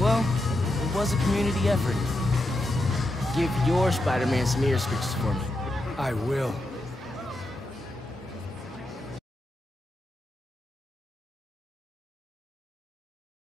Well, it was a community effort. Give your Spider-Man some ear scratches for me. I will.